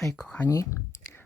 Hej kochani,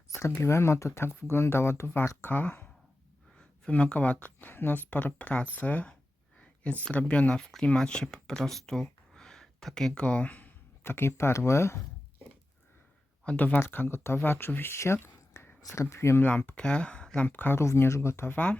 zrobiłem, oto tak wygląda ładowarka. Wymagała no, sporo pracy. Jest zrobiona w klimacie po prostu takiego, takiej perły. Ładowarka gotowa oczywiście. Zrobiłem lampkę. Lampka również gotowa.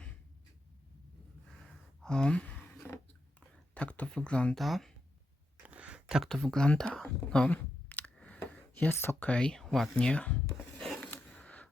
O. Tak to wygląda. Tak to wygląda. No. Jest ok, ładnie.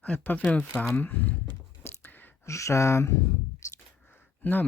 Ale powiem Wam, że no,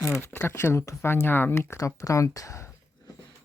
w trakcie lutowania mikroprąd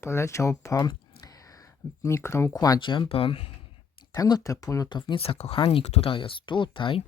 poleciał po mikroukładzie, bo tego typu lutownica, kochani, która jest tutaj,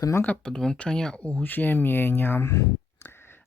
wymaga podłączenia uziemienia.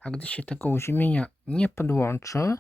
A gdy się tego uziemienia nie podłączy,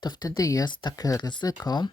to wtedy jest takie ryzyko,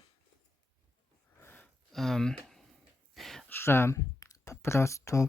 że po prostu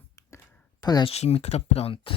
poleci mikroprąd.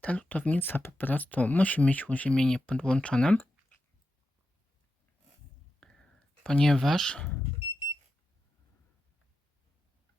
Ta lutownica po prostu musi mieć uziemienie podłączone, ponieważ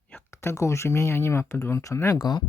jak tego uziemienia nie ma podłączonego,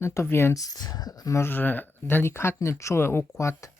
no to więc może delikatny, czuły układ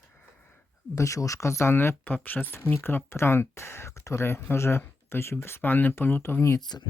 być uszkodzony poprzez mikroprąd, który może być wysłany po lutownicy.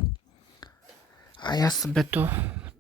A ja sobie tu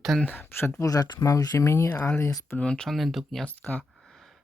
ten przedłużacz ma uziemienie, ale jest podłączony do gniazdka,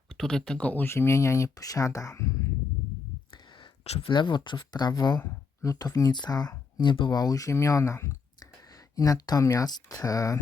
który tego uziemienia nie posiada. Czy w lewo, czy w prawo lutownica nie była uziemiona. I natomiast e,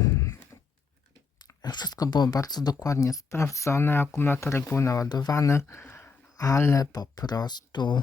wszystko było bardzo dokładnie sprawdzone, akumulatorek był naładowany, ale po prostu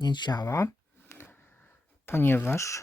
nie działa, ponieważ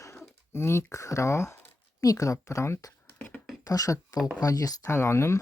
mikro, mikroprąd poszedł po układzie stalonym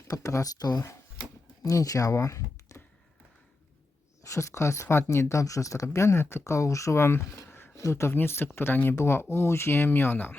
i po prostu nie działa. Wszystko jest ładnie, dobrze zrobione, tylko użyłem lutownicy, która nie była uziemiona.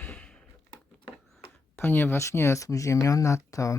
Ponieważ nie jest uziemiona, to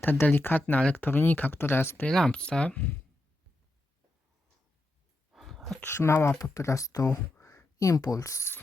ta delikatna elektronika, która jest w tej lampce, otrzymała po prostu impuls.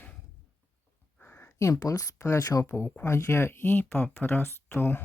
Impuls poleciał po układzie i po prostu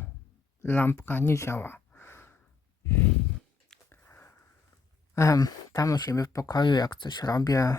lampka nie działa. Tam u siebie w pokoju, jak coś robię,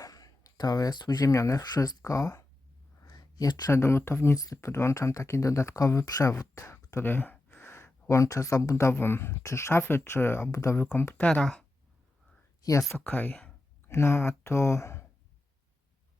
to jest uziemione wszystko. Jeszcze do lutownicy podłączam taki dodatkowy przewód, który łączę z obudową czy szafy, czy obudowy komputera. Jest ok. No a tu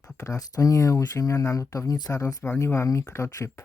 po prostu nieuziemiona lutownica rozwaliła mikrochip.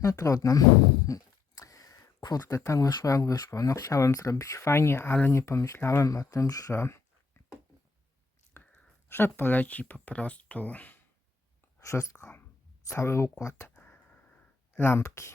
No trudno. Kurde, tak wyszło jak wyszło. No chciałem zrobić fajnie, ale nie pomyślałem o tym, że że poleci po prostu wszystko. Cały układ lampki.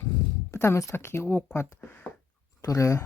Tam jest taki układ, który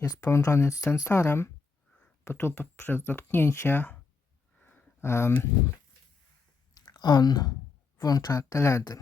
jest połączony z sensorem, bo tu przez dotknięcie um, on włącza te LEDy.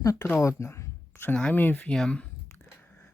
No trudno. Przynajmniej wiem,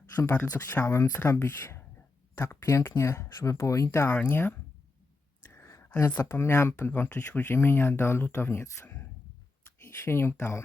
że bardzo chciałem zrobić tak pięknie, żeby było idealnie, ale zapomniałem podłączyć uziemienia do lutownicy i się nie udało.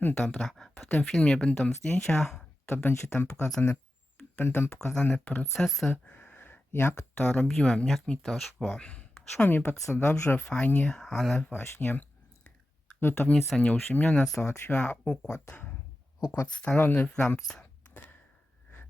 No dobra, po tym filmie będą zdjęcia, to będzie tam pokazane, będą pokazane procesy, jak to robiłem, jak mi to szło. Szło mi bardzo dobrze, fajnie, ale właśnie lutownica nieuziemiona załatwiła układ, układ scalony w lampce.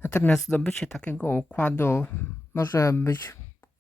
Natomiast zdobycie takiego układu może być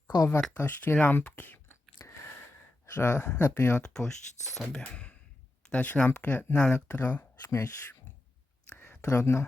koło wartości lampki, że lepiej odpuścić sobie dać lampkę na elektrośmieć. Trudno.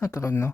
No trudno.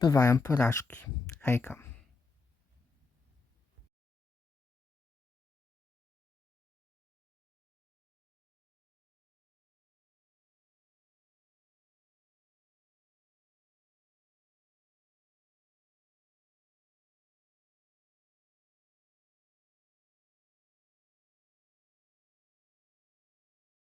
Bywają porażki. Hejka.